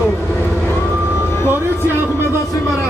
αυτό. Κορίτσια έχουμε εδώ σήμερα.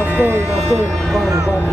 Αυτό είναι, αυτό είναι. Πάμε, πάμε.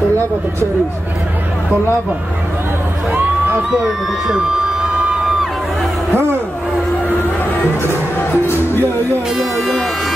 Το λάβα το ξέρεις. Το λάβα. Αυτό είναι, το ξέρεις. Yeah, yeah, yeah, yeah.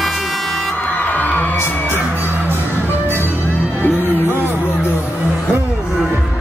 Μαζί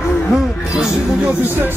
μου νιώθεις σεξ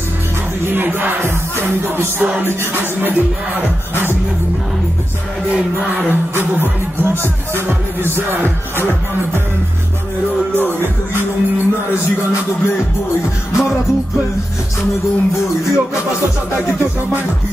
Δεν γίνεται άρα, κάνει το πιστόλι Μαζί με την άρα, μαζεύουν όλοι Σαράντα η μάρα, δεν το βάλει κούτσι Σε βάλε τη ζάρα, όλα πάμε πεν Πάμε ρολόι, έχω γύρω μου μουνάρες Γίγανα το playboy. Μαύρα του πεν Σαν με κομβόι, Δύο κάπα στο τσαντάκι και ο καμάκι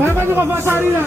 Πάμε λίγο φασαρία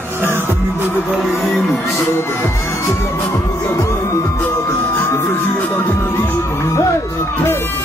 Μην τότε πάλι γίνω ξότα Σε τραβάμε πόδια μου τότε Δεν βρέχει όταν την ανοίγω Hey, hey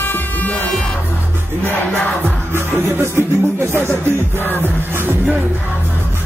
Είναι αλάβα, έρχεται σπίτι μου και σάζε την κάβα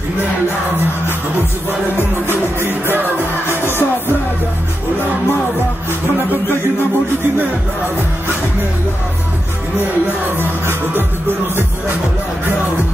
Είναι αλάβα, απόψε βάλε μόνο την κάβα Στα φράγκα, όλα μαύρα Με ένα παιδάκι να μπορεί την Ελλάδα Είναι Ελλάδα, είναι Ελλάδα Όταν την παίρνω στη φορά πολλά κάβα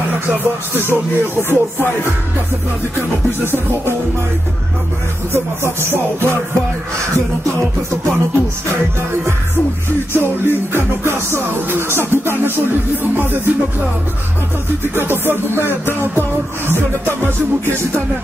Άλλαξα βάση στη ζώνη, έχω 4-5 Κάθε βράδυ κάνω business, έχω all night. Να με έχουν θέμα θα τους φάω drive-by Δεν ρωτάω, πέφτω πάνω τους. Skydive Full hits όλοι μου κάνω cash out Σαν πουτάνες όλοι γλύφουν, μα δεν δίνω club Απ' τα δυτικά το φέρνουμε downtown. Δυο λεπτά μαζί μου και ζητάνε.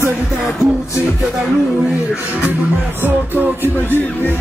Θέλει τα Gucci και τα Louis. Πίνουμε χόρτο κι είμαι γύμνη.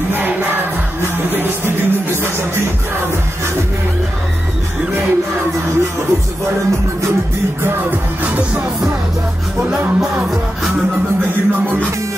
Είναι Ελλάδα, έρχεται σπίτι μου και σάζε την κάβα Είναι Ελλάδα, είναι Ελλάδα Απόψε βάλε μόνο την κάβα Τόσα φράγκα, όλα μαύρα Με ένα μπέμπε γυρνάμε όλη την Ελλάδα Βρουν,